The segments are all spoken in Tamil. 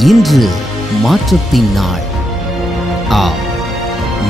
இன்று மாற்றத்தின் நாள். ஆ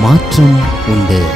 மாற்றம் உண்டு.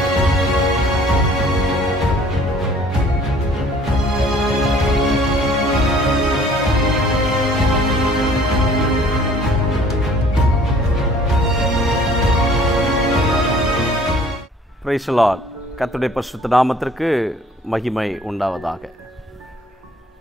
பிரைசலால் கத்துடைய பரிசுத்த நாமத்திற்கு மகிமை உண்டாவதாக.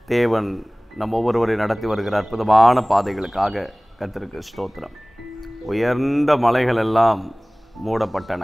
தேவன் நம் ஒவ்வொருவரை நடத்தி வருகிற அற்புதமான பாதைகளுக்காக கத்திருக்கு ஸ்தோத்திரம். உயர்ந்த மலைகள் எல்லாம் மூடப்பட்டன.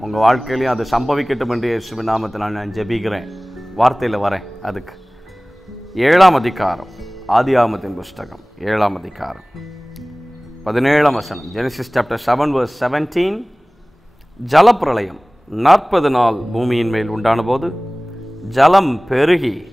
உங்கள் வாழ்க்கையிலையும் அது சம்பவிக்கட்டும் என்று இயேசுவின் நாமத்தில் நான் ஜெபிக்கிறேன். வார்த்தையில் வரேன் அதுக்கு. ஏழாம் அதிகாரம் ஆதி ஆமத்தின் புஸ்தகம் ஏழாம் அதிகாரம். பதினேழாம் வசனம் Genesis chapter seven verse seventeen ஜலப்பிரளயம் நாற்பது நாள் பூமியின் மேல் உண்டான போது ஜலம் பெருகி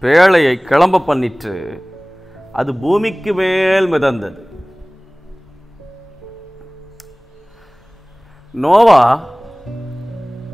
பேழையை கிளம்ப பண்ணிட்டு அது பூமிக்கு மேல் மிதந்தது. நோவா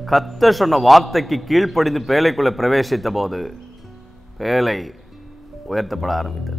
கத்த சொன்ன வார்த்தைக்கு கீழ்ப்படிந்து பேழைக்குள்ளே பிரவேசித்த போது பேழை உயர்த்தப்பட ஆரம்பித்தது.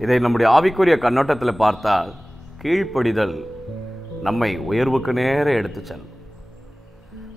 இதை நம்முடைய ஆவிக்குரிய கண்ணோட்டத்தில் பார்த்தால் கீழ்ப்படிதல் நம்மை உயர்வுக்கு நேர எடுத்து செல்லும்.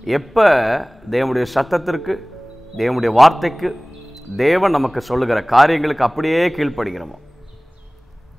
எப்போ? தேவனுடைய சத்தத்திற்கு தேவனுடைய வார்த்தைக்கு தேவன் நமக்கு சொல்லுகிற காரியங்களுக்கு அப்படியே கீழ்ப்படுகிறோமோ?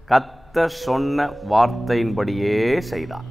கத்த சொன்ன வார்த்தையின்படியே செய்தான்.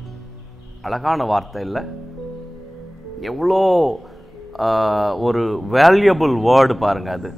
அழகான வார்த்தை இல்லை? எவ்வளோ ஒரு வேல்யூபிள் வேர்டு பாருங்க அது.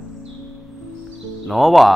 நோவா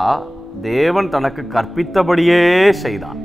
தேவன் தனக்கு கற்பித்தபடியே செய்தான்.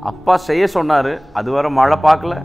அப்பா செய்ய சொன்னார் அதுவரை மழை பார்க்கல.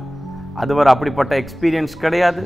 அதுவரை அப்படிப்பட்ட எக்ஸ்பீரியன்ஸ் கிடையாது.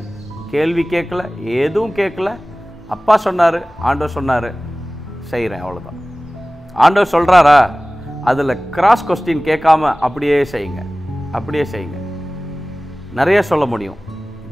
கேள்வி கேட்கல எதுவும் கேட்கல. அப்பா சொன்னார் ஆண்டவர் சொன்னார் செய்கிறேன் அவ்வளோதான் ஆண்டவர் சொல்கிறாரா அதில் கிராஸ் கொஸ்டின் கேட்காம அப்படியே செய்யுங்க அப்படியே செய்யுங்க. நிறைய சொல்ல முடியும்.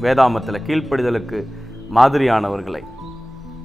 வேதாமத்தில் கீழ்ப்படிதலுக்கு மாதிரியானவர்களை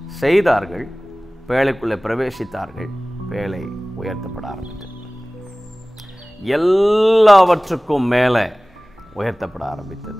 செய்தார்கள் பேழைக்குள்ளே பிரவேசித்தார்கள் பேழை உயர்த்தப்பட ஆரம்பித்தது. எல்லாவற்றுக்கும் மேலே உயர்த்தப்பட ஆரம்பித்தது.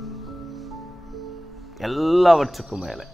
எல்லாவற்றுக்கும் மேலே.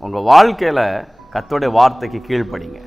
உங்கள் வாழ்க்கையில் கத்தோடைய வார்த்தைக்கு கீழ்ப்படிங்க.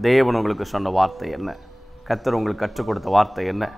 தேவன் உங்களுக்கு சொன்ன வார்த்தை என்ன? கத்தர் உங்களுக்கு கற்றுக் கொடுத்த வார்த்தை என்ன?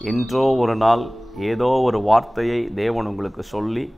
என்றோ ஒரு நாள் ஏதோ ஒரு வார்த்தையை தேவன் உங்களுக்கு சொல்லி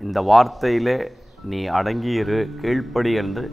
இந்த வார்த்தையிலே நீ அடங்கியிரு கீழ்ப்படி என்று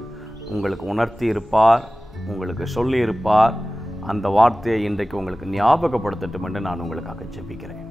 உங்களுக்கு உணர்த்தி இருப்பார் உங்களுக்கு சொல்லி இருப்பார் அந்த வார்த்தையை இன்றைக்கு உங்களுக்கு ஞாபகப்படுத்தட்டும் என்று நான் உங்களுக்காக ஜெபிக்கிறேன்.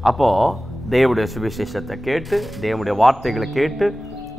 அப்போது தேவனுடைய சுவிசேஷத்தை கேட்டு தேவனுடைய வார்த்தைகளை கேட்டு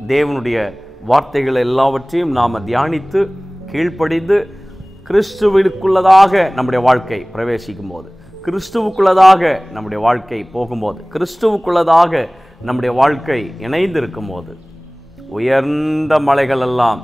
தேவனுடைய வார்த்தைகள் எல்லாவற்றையும் நாம் தியானித்து கீழ்ப்படிந்து கிறிஸ்துவிற்குள்ளதாக நம்முடைய வாழ்க்கை பிரவேசிக்கும் போது கிறிஸ்துவுக்குள்ளதாக நம்முடைய வாழ்க்கை போகும்போது கிறிஸ்துவுக்குள்ளதாக நம்முடைய வாழ்க்கை இணைந்து இருக்கும்போது உயர்ந்த மலைகள் எல்லாம்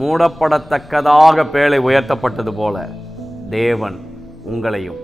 மூடப்படத்தக்கதாக பேழை உயர்த்தப்பட்டது போல தேவன் உங்களையும்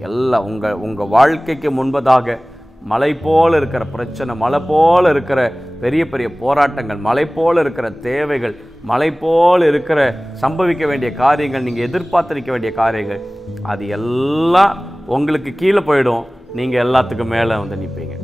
எல்லாம் உங்கள் உங்கள் வாழ்க்கைக்கு முன்பதாக மலை போல் இருக்கிற பிரச்சனை மலை போல் இருக்கிற பெரிய பெரிய போராட்டங்கள் மலை போல் இருக்கிற தேவைகள் மலை போல் இருக்கிற சம்பவிக்க வேண்டிய காரியங்கள் நீங்கள் எதிர்பார்த்திருக்க வேண்டிய காரியங்கள் அது எல்லாம் உங்களுக்கு கீழே போயிடும். நீங்கள் எல்லாத்துக்கும் மேலே வந்து நிற்பீங்க.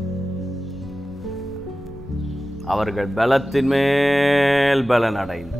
அவர்கள் பலத்தின் மேல் பலன் அடைந்து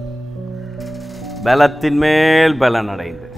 பலத்தின் மேல் பலன் அடைந்து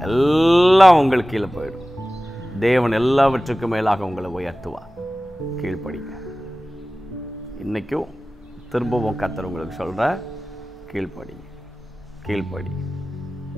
எல்லாம் உங்களுக்கு கீழே போயிடும். தேவன் எல்லாவற்றுக்கும் மேலாக உங்களை உயர்த்துவார். கீழ்ப்படிங்க. இன்றைக்கும் திரும்பவும் கத்தர் உங்களுக்கு சொல்கிற கீழ்ப்படிங்க. கீழ்ப்படி.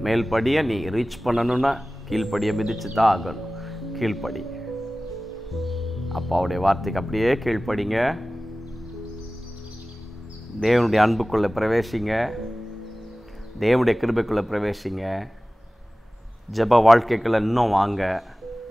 மேல்படியை நீ ரீச் பண்ணணும்னா கீழ்ப்படியை மிதித்து தான் ஆகணும். கீழ்ப்படிங்க அப்பாவுடைய வார்த்தைக்கு அப்படியே கீழ்ப்படிங்க. தேவனுடைய அன்புக்குள்ளே பிரவேசிங்க. தேவனுடைய கிருபைக்குள்ளே பிரவேசிங்க. ஜெப வாழ்க்கைக்குள்ளே இன்னும் வாங்க.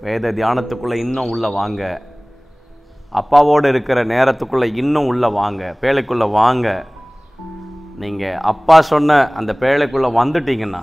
வேத தியானத்துக்குள்ளே இன்னும் உள்ளே வாங்க. அப்பாவோடு இருக்கிற நேரத்துக்குள்ளே இன்னும் உள்ளே வாங்க. பேழைக்குள்ளே வாங்க. நீங்கள் அப்பா சொன்ன அந்த பேழைக்குள்ளே வந்துட்டீங்கன்னா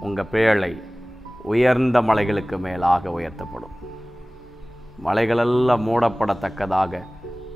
உங்கள் பேழை உயர்ந்த மலைகளுக்கு மேலாக உயர்த்தப்படும். மலைகளெல்லாம் மூடப்படத்தக்கதாக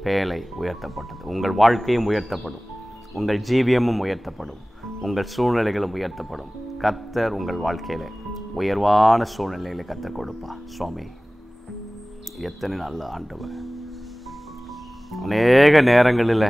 பேழை உயர்த்தப்பட்டது. உங்கள் வாழ்க்கையும் உயர்த்தப்படும். உங்கள் ஜீவியமும் உயர்த்தப்படும். உங்கள் சூழ்நிலைகளும் உயர்த்தப்படும். கத்தர் உங்கள் வாழ்க்கையில் உயர்வான சூழ்நிலைகளை கற்றுக் கொடுப்பா. சுவாமி எத்தனை நல்ல ஆண்டவர். அநேக நேரங்களில்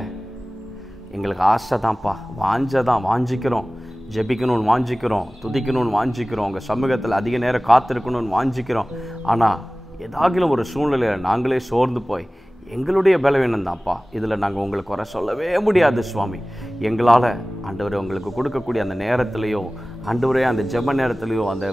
எங்களுக்கு ஆசை தான்ப்பா வாஞ்சை தான் வாஞ்சிக்கிறோம். ஜெபிக்கணும்னு வாஞ்சிக்கிறோம். துதிக்கணும்னு வாஞ்சிக்கிறோம். உங்கள் சமூகத்தில் அதிக நேரம் காத்திருக்கணும்னு வாஞ்சிக்கிறோம். ஆனால் ஏதாகிலும் ஒரு சூழ்நிலையில் நாங்களே சோர்ந்து போய் எங்களுடைய பலவீனம் தான்ப்பா இதில் நாங்கள் உங்களுக்கு குறை சொல்லவே முடியாது சுவாமி. எங்களால் ஆண்டவரே உங்களுக்கு கொடுக்கக்கூடிய அந்த நேரத்துலையோ ஆண்டவரே அந்த ஜெப நேரத்துலையோ அந்த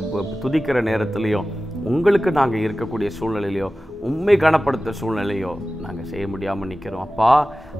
துதிக்கிற நேரத்துலையோ உங்களுக்கு நாங்கள் இருக்கக்கூடிய சூழ்நிலையிலையோ உண்மை கனப்படுத்த சூழ்நிலையோ நாங்கள் செய்ய முடியாமல் நிற்கிறோம் அப்பா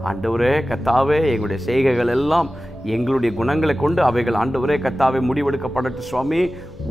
ஆண்டவரே கத்தாவே எங்களுடைய செய்கைகள் எல்லாம் எங்களுடைய குணங்களை கொண்டு அவைகள் ஆண்டவரே கத்தாவே முடிவெடுக்கப்படட்டு சுவாமி.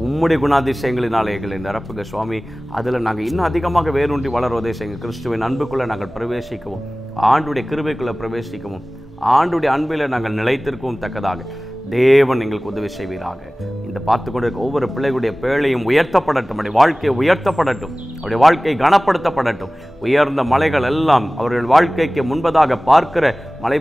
உம்முடைய குணாதிசயங்களினால் எங்களை நிரப்புங்க சுவாமி. அதில் நாங்கள் இன்னும் அதிகமாக வேரூன்றி வளருவதே செய்யுங்க. கிறிஸ்துவின் அன்புக்குள்ளே நாங்கள் பிரவேசிக்கவும். ஆண்டுடைய கிருபைக்குள்ளே பிரவேசிக்கவும். ஆண்டுடைய அன்பில் நாங்கள் நிலைத்திருக்கவும் தக்கதாக. தேவன் எங்களுக்கு உதவி செய்வீராக. இந்த பார்த்து கொண்டிருக்க ஒவ்வொரு பிள்ளைகளுடைய பேழையும் உயர்த்தப்படட்டும். அவருடைய வாழ்க்கை உயர்த்தப்படட்டும். அவருடைய வாழ்க்கை கனப்படுத்தப்படட்டும். உயர்ந்த மலைகள் எல்லாம் அவர்கள் வாழ்க்கைக்கு முன்பதாக பார்க்கிற மலை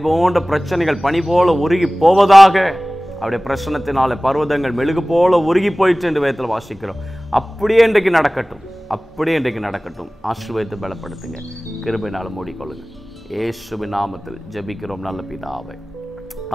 போன்ற பிரச்சனைகள் பனி போல உருகி போவதாக. அவருடைய பிரச்சனத்தினால பர்வதங்கள் மெழுகு போல உருகி போயிட்டு என்று விதத்தில் வாசிக்கிறோம். அப்படியே இன்றைக்கு நடக்கட்டும். அப்படியே இன்றைக்கு நடக்கட்டும். ஆசீர்வதித்து பலப்படுத்துங்க. கிருபைனால மூடிக்கொள்ளுங்கள் இயேசுவின் நாமத்தில் ஜபிக்கிறோம் நல்ல பிதாவை.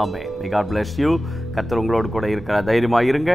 ஆமே மே காட் பிளஸ் யூ கத்தர் உங்களோடு கூட இருக்கிற தைரியமாக இருங்க.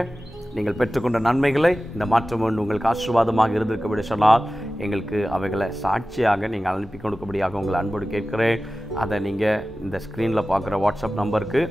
நீங்கள் பெற்றுக்கொண்ட நன்மைகளை இந்த மாற்றம் ஒன்று உங்களுக்கு ஆசீர்வாதமாக இருந்திருக்க சொன்னால் எங்களுக்கு அவைகளை சாட்சியாக நீங்கள் அனுப்பி கொடுக்கும்படியாக உங்களை அன்போடு கேட்குறேன். அதை நீங்கள் இந்த ஸ்க்ரீனில் பார்க்குற வாட்ஸ்அப் நம்பருக்கு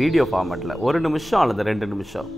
வீடியோ ஃபார்மேட்டில் ஒரு நிமிஷம் அல்லது ரெண்டு நிமிஷம்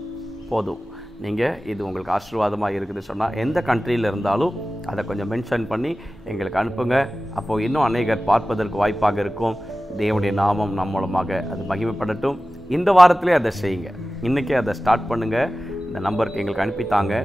போதும். நீங்கள் இது உங்களுக்கு ஆசீர்வாதமாக இருக்குது சொன்னால் எந்த கண்ட்ரியில் இருந்தாலும் அதை கொஞ்சம் மென்ஷன் பண்ணி எங்களுக்கு அனுப்புங்க. அப்போது இன்னும் அநேகர் பார்ப்பதற்கு வாய்ப்பாக இருக்கும். தேவனுடைய நாமம் நம் மூலமாக அது மகிமைப்படட்டும். இந்த வாரத்திலே அதை செய்யுங்க. இன்றைக்கே அதை ஸ்டார்ட் பண்ணுங்கள் இந்த நம்பருக்கு எங்களுக்கு அனுப்பித்தாங்க.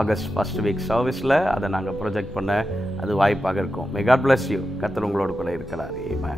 ஆகஸ்ட் ஃபர்ஸ்ட் வீக் சர்வீஸில் அதை நாங்கள் ப்ரொஜெக்ட் பண்ண அது வாய்ப்பாக இருக்கும். மெகா பிளஸ் யூ கத்தர் உங்களோட கூட இருக்கிறார். ஏமா